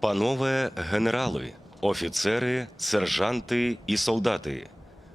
Панове генерали, офіцери, сержанти і солдати,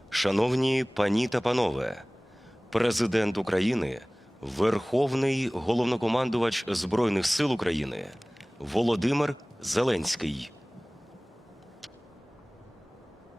шановні пані та панове, президент України, Верховний головнокомандувач Збройних сил України Володимир Зеленський.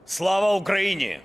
Слава Україні!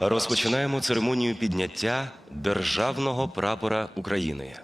Розпочинаємо церемонію підняття державного прапора України.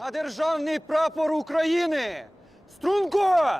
На державний прапор України! Струнко!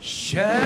Ще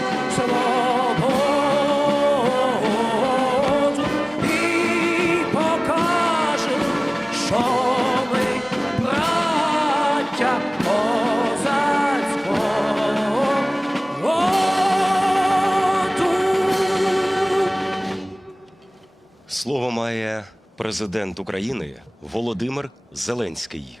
президент України Володимир Зеленський.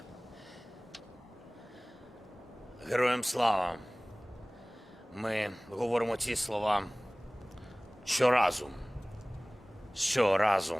Героям слава! Ми говоримо ці слова щоразу. Щоразу.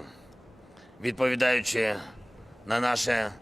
Відповідаючи на наше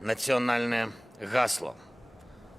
національне гасло.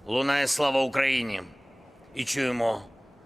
Лунає слава Україні! І чуємо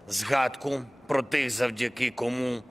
згадку про тих, завдяки кому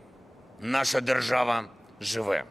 наша держава живе.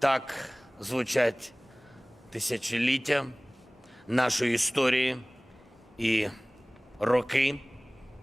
Так звучать тисячоліття нашої історії і роки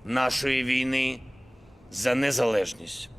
нашої війни за незалежність.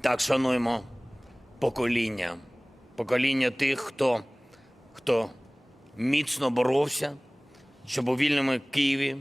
Так шануємо покоління, покоління тих, хто, хто міцно боровся, щоб у вільному Києві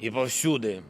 і повсюди,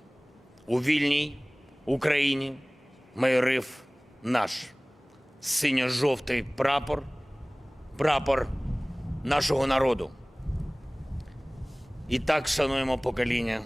у вільній Україні, майорив наш синьо-жовтий прапор, прапор нашого народу. І так шануємо покоління,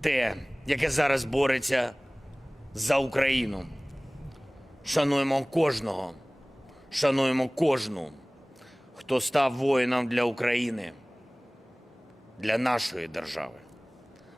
те, яке зараз бореться за Україну. Шануємо кожного, шануємо кожну, хто став воїном для України, для нашої держави.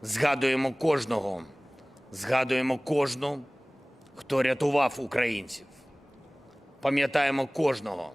Згадуємо кожного, згадуємо кожну, хто рятував українців. Пам'ятаємо кожного,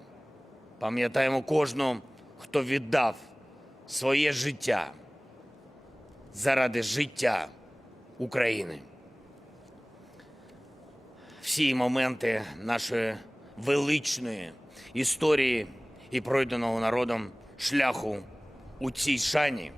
пам'ятаємо кожного, хто віддав своє життя заради життя України. Всі моменти нашої величної історії і пройденого народом шляху у цій шані,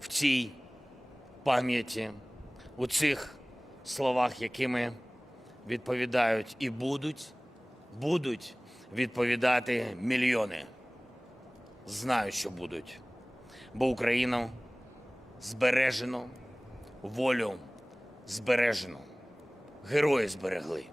в цій пам'яті, у цих словах, якими відповідають і будуть, будуть відповідати мільйони. Знаю, що будуть. Бо Україну збережено, волю збережено, герої зберегли.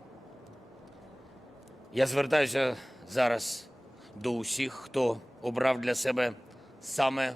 Я звертаюся зараз до усіх, хто обрав для себе саме,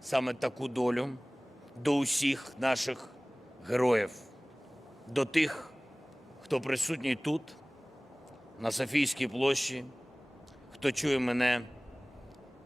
саме таку долю, до усіх наших героїв, до тих, хто присутній тут, на Софійській площі, хто чує мене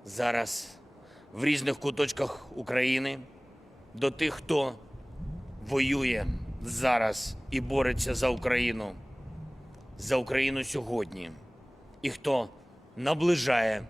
зараз в різних куточках України, до тих, хто воює зараз і бореться за Україну, за Україну сьогодні, і хто наближає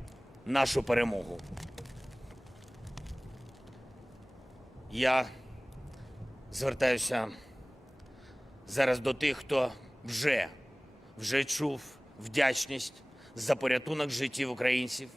нашу перемогу. Я звертаюся зараз до тих, хто вже, вже чув вдячність за порятунок життів українців,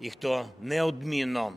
і хто неодмінно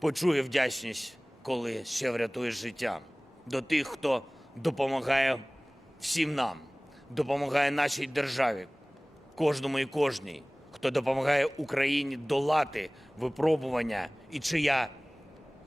почує вдячність, коли ще врятує життя, до тих, хто допомагає всім нам, допомагає нашій державі, кожному і кожній, хто допомагає Україні долати випробування і чия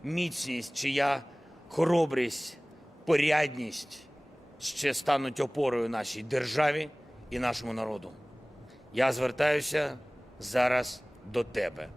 міцність, чия хоробрість, порядність ще стануть опорою нашій державі і нашому народу. Я звертаюся зараз до тебе,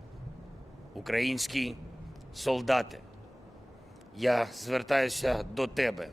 український солдати. Я звертаюся до тебе,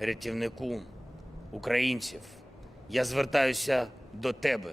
рятівнику українців. Я звертаюся до тебе,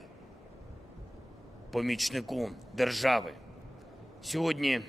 помічнику держави. Сьогодні,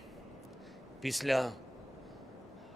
після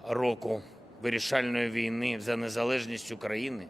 року вирішальної війни за незалежність України,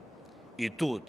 і тут,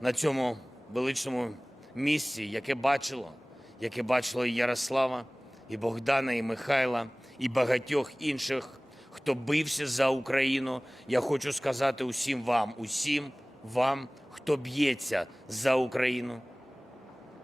на цьому величному місці, яке бачило, яке бачило і Ярослава, і Богдана, і Михайла, і багатьох інших, хто бився за Україну, я хочу сказати усім вам, усім вам, хто б'ється за Україну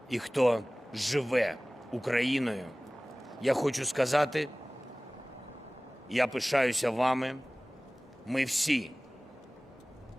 і хто живе Україною. Я хочу сказати, я пишаюся вами. Ми всі,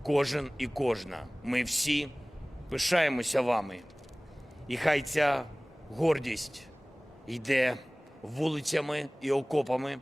кожен і кожна, ми всі пишаємося вами. І хай ця гордість йде вулицями і окопами,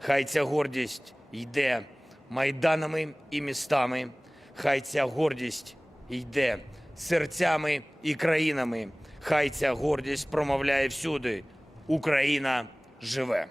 хай ця гордість йде майданами і містами, хай ця гордість йде серцями і країнами, хай ця гордість промовляє всюди. Україна живе.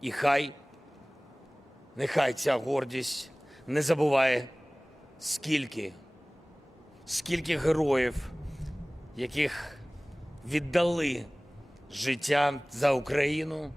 І хай Нехай ця гордість не забуває, скільки, скільки героїв, яких віддали життя за Україну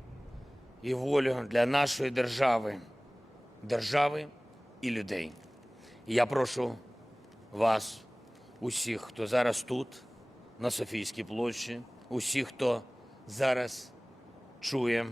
і волю для нашої держави, держави і людей. І я прошу вас, усіх, хто зараз тут, на Софійській площі, усіх, хто зараз чує,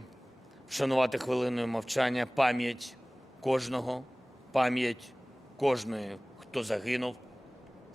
вшанувати хвилиною мовчання пам'ять кожного, пам'ять кожної, хто загинув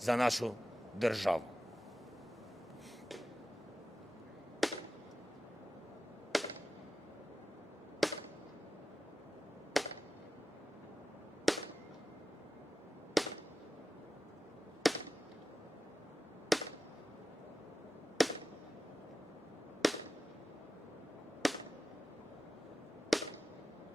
за нашу державу.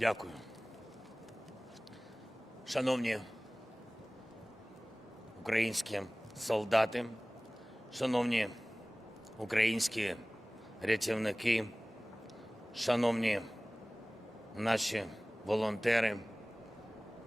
Дякую. Шановні українські солдати, шановні українські рятівники, шановні наші волонтери,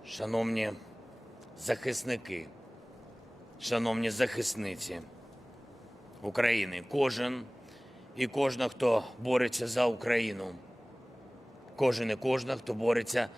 шановні захисники, шановні захисниці України, кожен і кожна, хто бореться за Україну кожен і кожна, хто бореться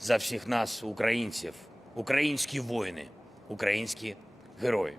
за всіх нас, українців, українські воїни, українські герої.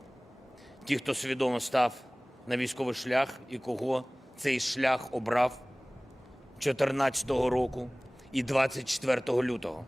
Ті, хто свідомо став на військовий шлях і кого цей шлях обрав 14-го року і 24 лютого.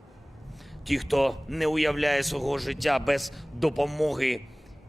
Ті, хто не уявляє свого життя без допомоги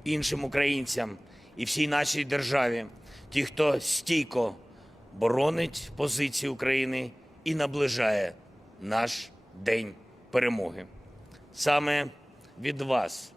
іншим українцям і всій нашій державі, ті, хто стійко боронить позиції України і наближає наш день перемоги. Саме від вас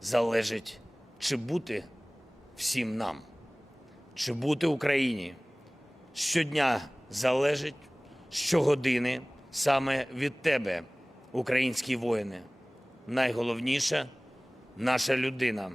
залежить, чи бути всім нам, чи бути Україні. Щодня залежить щогодини саме від тебе, українські воїни. Найголовніша наша людина,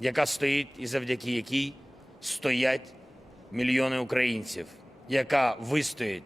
яка стоїть і завдяки якій стоять мільйони українців, яка вистоїть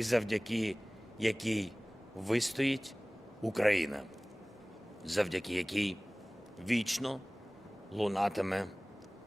і завдяки якій вистоїть Україна, завдяки якій вічно лунатиме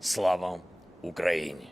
слава Україні.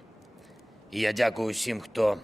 І я дякую всім, хто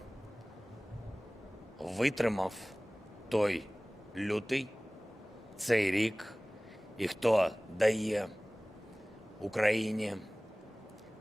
витримав той лютий, цей рік, і хто дає Україні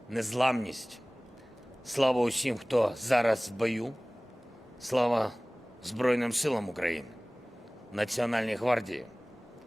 незламність. Слава усім, хто зараз в бою. Слава Збройним силам України, Національній гвардії,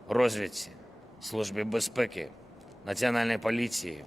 розвідці, Службі безпеки, Національній поліції,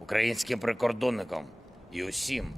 українським прикордонникам і усім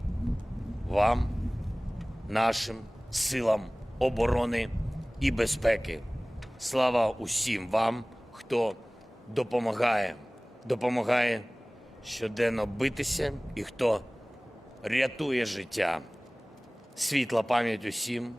вам, нашим силам оборони і безпеки. Слава усім вам, хто допомагає, допомагає щоденно битися і хто рятує життя. Світла пам'ять усім,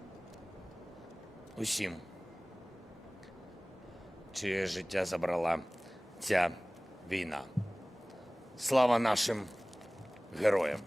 усім, чиє життя забрала ця війна. Слава нашим героям.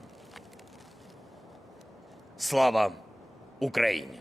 Слава Україні!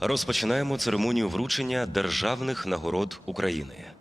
Розпочинаємо церемонію вручення державних нагород України.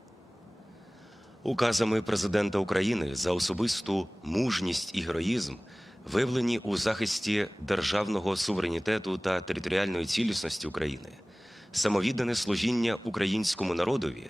Указами президента України за особисту мужність і героїзм, виявлені у захисті державного суверенітету та територіальної цілісності України, самовіддане служіння українському народові,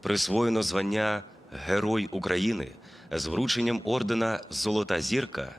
присвоєно звання Герой України з врученням ордена Золота зірка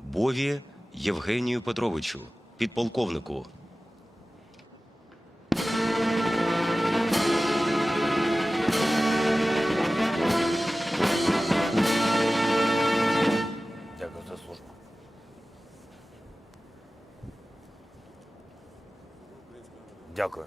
Бові Євгенію Петровичу, підполковнику Дякую.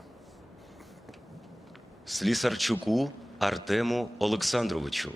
Слісарчуку Артему Олександровичу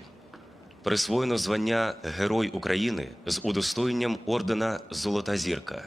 присвоєно звання Герой України з удостоєнням ордена Золота зірка,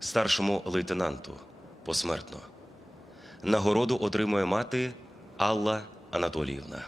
старшому лейтенанту посмертно. Нагороду отримує мати Алла Анатоліївна.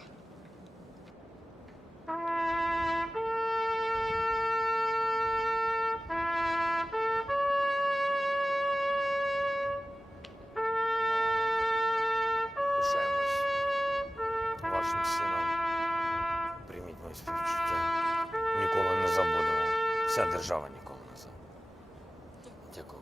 Забудемо. Вся держава ніколи не забуде. Дякую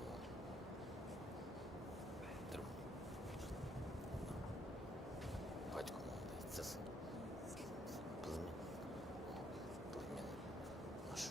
Батько молодець. Це син. Племін. Племін. Наш ж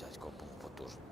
дядько був потужний.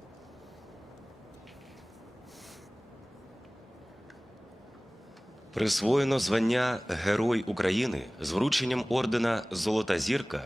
Присвоєно звання Герой України з врученням ордена Золота зірка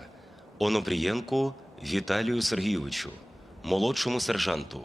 Онопрієнку Віталію Сергійовичу, молодшому сержанту.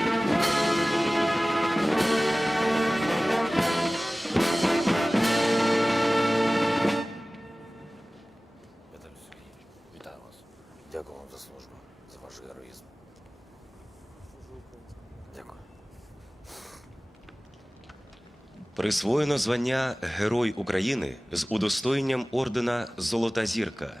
Присвоєно звання Герой України з удостоєнням ордена Золота зірка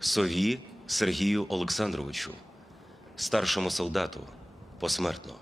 Сові Сергію Олександровичу, старшому солдату посмертно.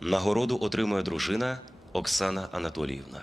Нагороду отримує дружина Оксана Анатоліївна.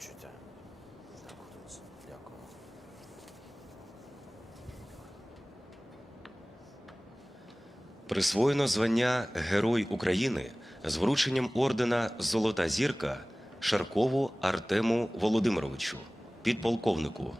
Дякую. Дякую. Присвоєно звання Герой України з врученням ордена Золота зірка Шаркову Артему Володимировичу, підполковнику.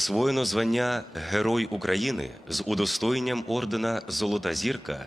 Присвоєно звання Герой України з удостоєнням ордена Золота зірка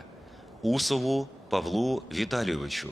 Усову Павлу Віталійовичу,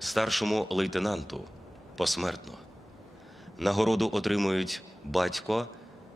старшому лейтенанту, посмертно. Нагороду отримують батько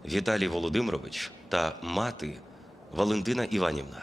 Віталій Володимирович та мати Валентина Іванівна.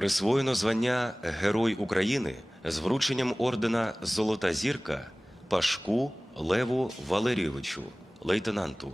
Присвоєно звання Герой України з врученням ордена Золота зірка Пашку Леву Валерійовичу, лейтенанту.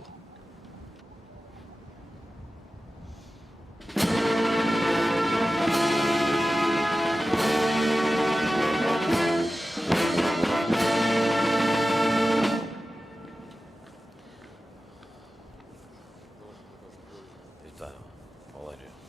Вітаю.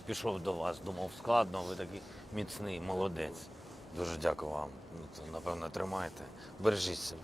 Пішов до вас, думав складно, ви такий міцний, молодець. Дуже дякую вам. Ну, напевно, тримайте. Бережіть себе.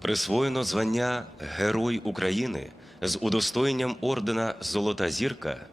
Присвоєно звання Герой України з удостоєнням ордена Золота зірка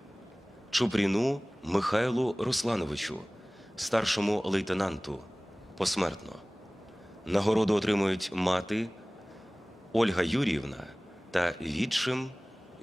Чупріну Михайлу Руслановичу, старшому лейтенанту, посмертно. Нагороду отримують мати Ольга Юріївна та відчим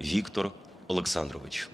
Віктор Олександрович.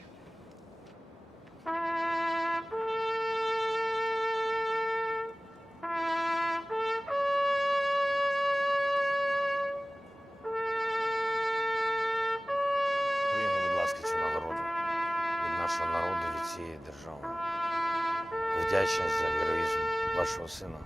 Нашого народу, від цієї держави. Вдячність за героїзм вашого сина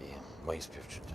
і мої співчуття.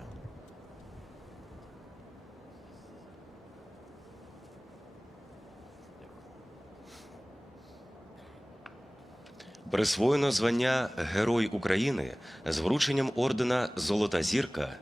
Присвоєно звання Герой України з врученням ордена Золота зірка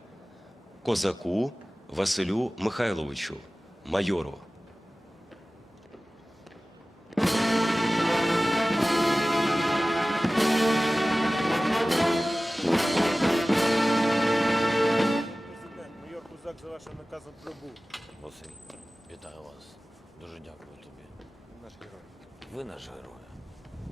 козаку Василю Михайловичу, майору. Наказом прибув. Василь, вітаю вас. Дуже дякую тобі. Наш герой. Ви наш герой.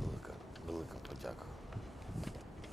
Велика, велика подяка.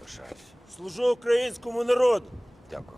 Пишаюсь. Служу українському народу. Дякую.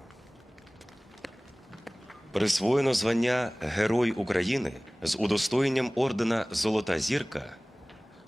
Присвоєно звання Герой України з удостоєнням ордена Золота зірка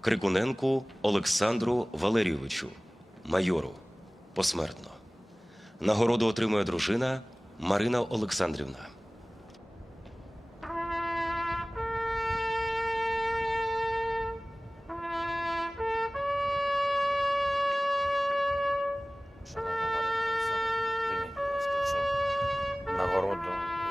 Крикуненку Олександру Валерійовичу, майору, посмертно. Нагороду отримує дружина Марина Олександрівна.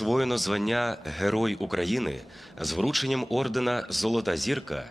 Присвоєно звання Герой України з врученням ордена Золота зірка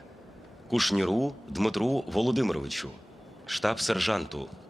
Кушніру Дмитру Володимировичу, штаб-сержанту. Дмитро,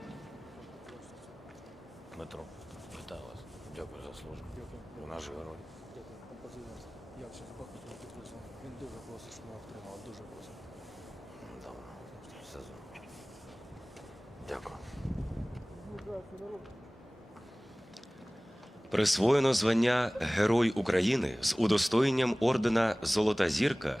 Присвоєно звання Герой України з удостоєнням ордена Золота зірка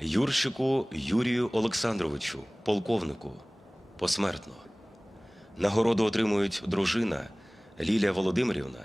Юрщику Юрію Олександровичу, полковнику, посмертно. Нагороду отримують дружина Лілія Володимирівна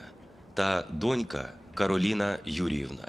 та донька Кароліна Юріївна.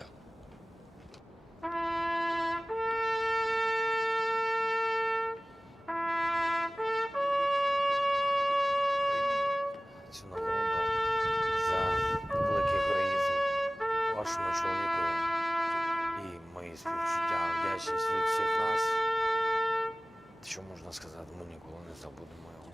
Ніколи не забудемо його.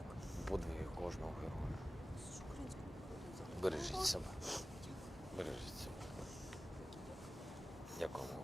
Подвиги кожного героя. Бережіть себе. Бережіть себе. Дякуємо вам.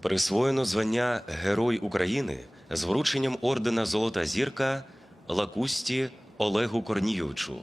Присвоєно звання Герой України з врученням ордена Золота зірка Лакусті Олегу Корнійовичу,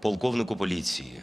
полковнику поліції.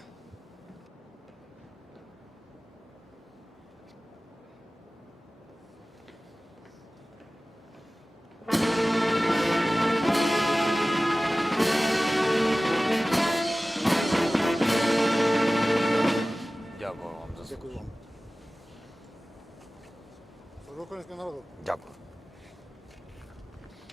Служу українському народу. Дякую.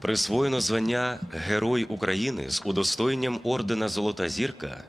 Присвоєно звання Герой України з удостоєнням ордена Золота зірка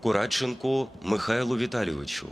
Курадченку Михайлу Віталійовичу,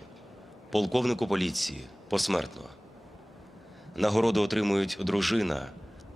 полковнику поліції, посмертно. Нагороду отримують дружина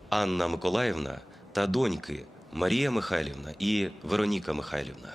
Анна Миколаївна та доньки Марія Михайлівна і Вероніка Михайлівна.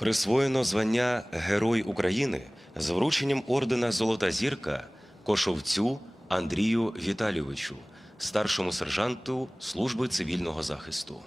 Присвоєно звання Герой України з врученням ордена Золота зірка Кошовцю Андрію Віталійовичу, старшому сержанту служби цивільного захисту.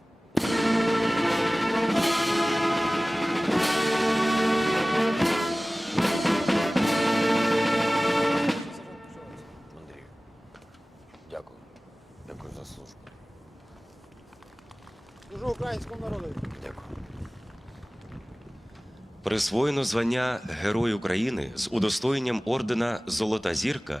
Присвоєно звання Герой України з удостоєнням ордена Золота зірка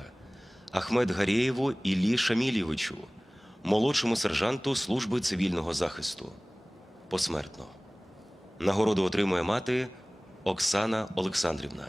Ахмед Гарєєву Іллі Шамілєвичу, молодшому сержанту служби цивільного захисту. Посмертно. Нагороду отримує мати Оксана Олександрівна.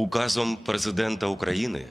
Указом президента України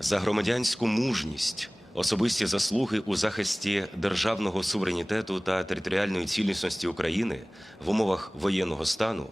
за громадянську мужність, особисті заслуги у захисті державного суверенітету та територіальної цілісності України в умовах воєнного стану,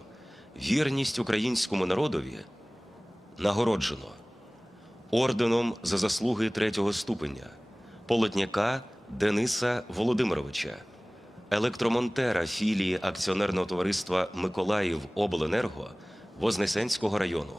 вірність українському народові нагороджено орденом за заслуги третього ступеня полотняка Дениса Володимировича, електромонтера філії акціонерного товариства Миколаїв Обленерго Вознесенського району.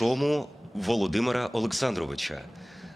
Шому Володимира Олександровича,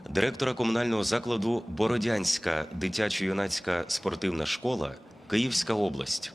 директора комунального закладу Бородянська дитячо-юнацька спортивна школа, Київська область.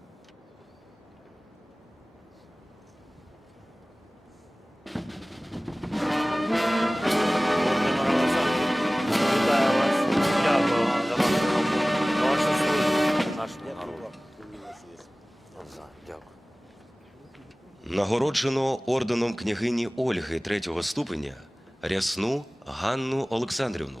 Нагороджено орденом княгині Ольги третього ступеня Рясну Ганну Олександрівну,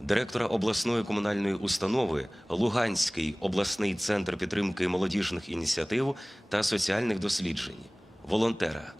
директора обласної комунальної установи Луганський обласний центр підтримки молодіжних ініціатив та соціальних досліджень, волонтера.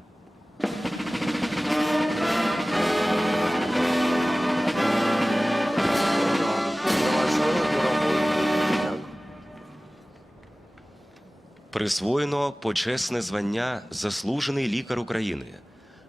Присвоєно почесне звання Заслужений лікар України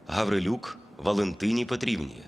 Гаврилюк Валентині Петрівні,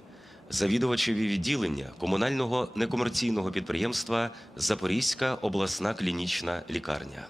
завідувачеві відділення комунального некомерційного підприємства Запорізька обласна клінічна лікарня.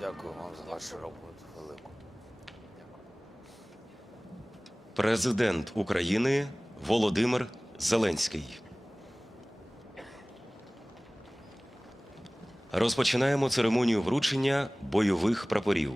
Дякую вам за вашу роботу Президент України Володимир Зеленський. Розпочинаємо церемонію вручення бойових прапорів.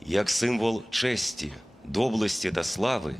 Як символ честі, доблесті та слави,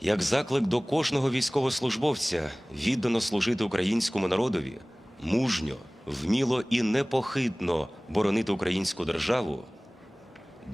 як заклик до кожного військовослужбовця віддано служити українському народові, мужньо, вміло і непохитно боронити українську державу,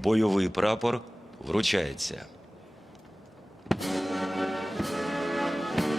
бойовий прапор вручається.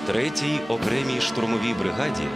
Третій окремій штурмовій бригаді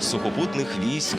сухопутних військ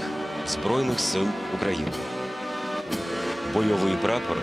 Збройних сил України. Бойовий прапор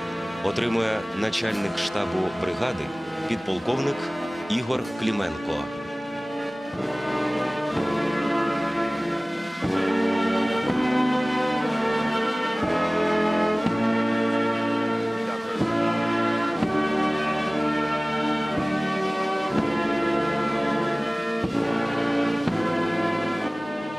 отримує начальник штабу бригади підполковник Ігор Кліменко.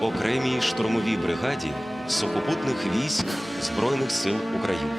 Окремій штурмовій бригаді сухопутних військ Збройних сил України.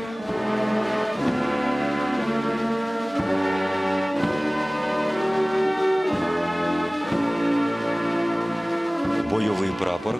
Бойовий прапор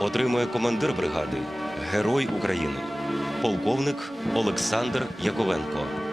отримує командир бригади, Герой України, полковник Олександр Яковенко.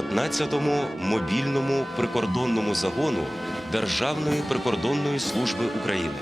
15-му мобільному прикордонному загону Державної прикордонної служби України.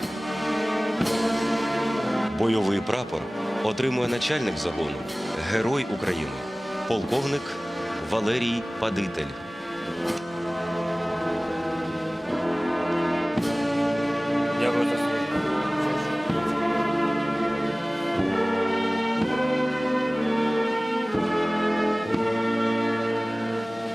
Бойовий прапор отримує начальник загону Герой України, полковник Валерій Падитель.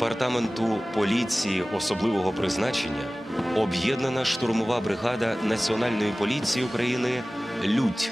Департаменту поліції особливого призначення об'єднана штурмова бригада Національної поліції України Людь.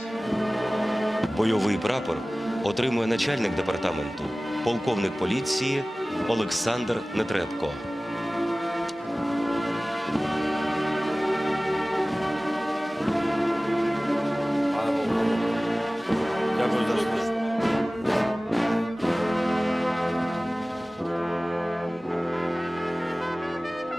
Бойовий прапор отримує начальник департаменту, полковник поліції Олександр Нетребко.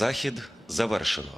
Захід завершено.